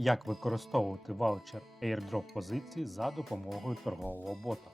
Як використовувати ваучер airdrop позиції за допомогою торгового бота.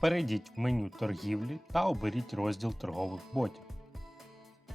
Перейдіть в меню торгівлі та оберіть розділ торгових ботів.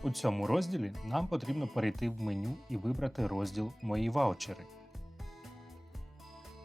У цьому розділі нам потрібно перейти в меню і вибрати розділ Мої ваучери.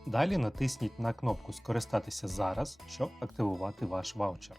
Далі натисніть на кнопку Скористатися зараз, щоб активувати ваш ваучер.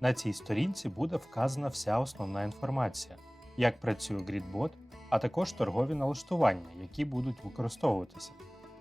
На цій сторінці буде вказана вся основна інформація, як працює GridBot, а також торгові налаштування, які будуть використовуватися.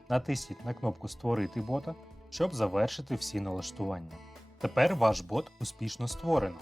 Натисніть на кнопку Створити бота, щоб завершити всі налаштування. Тепер ваш бот успішно створено.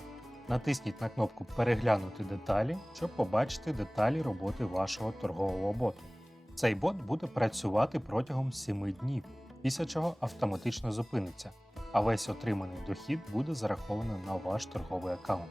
Натисніть на кнопку Переглянути деталі, щоб побачити деталі роботи вашого торгового боту. Цей бот буде працювати протягом 7 днів, після чого автоматично зупиниться, а весь отриманий дохід буде зараховано на ваш торговий аккаунт.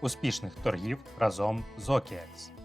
Успішних торгів разом з OKX!